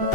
你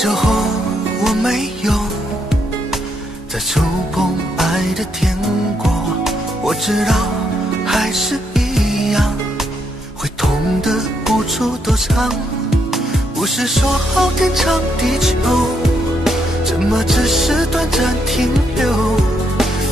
走后，我没有再触碰爱的天国。我知道还是一样，会痛得无处躲藏。不是说好天长地久，怎么只是短暂停留？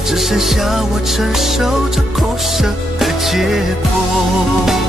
只剩下我承受着苦涩的结果。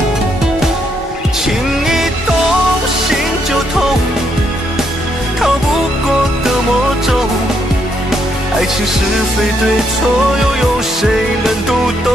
爱情是非对错，又有谁能读懂？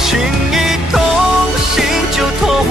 情一痛，心就痛，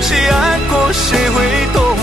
谁爱过谁会懂？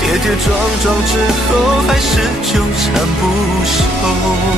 跌跌撞撞之后，还是纠缠不休。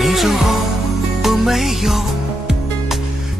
你走后，我没有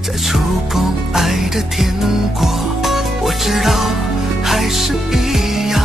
再触碰爱的天国。我知道还是一样，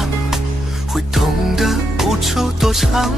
会痛得无处躲藏。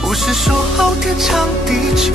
不是说好天长地久，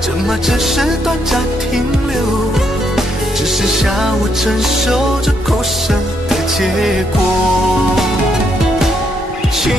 怎么只是短暂停留？只剩下我承受着苦涩的结果。情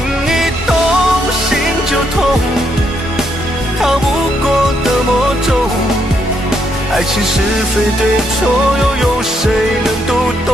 情是非对错，又有谁能读懂？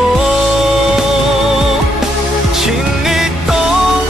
情一动，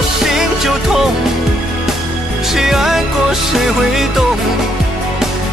心就痛，谁爱过谁会懂？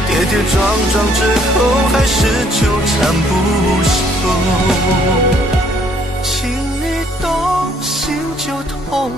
跌跌撞撞之后，还是纠缠不休。情一动，心就痛，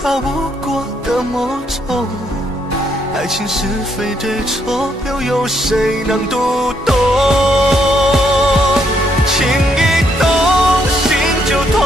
逃不过的魔咒。爱情是非对错，又有谁能读懂？情一动，心就痛，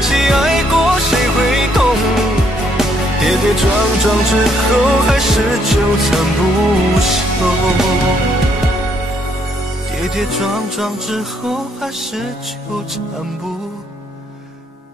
谁爱过谁会懂？跌跌撞撞之后，还是纠缠不休。跌跌撞撞之后，还是纠缠不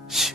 休。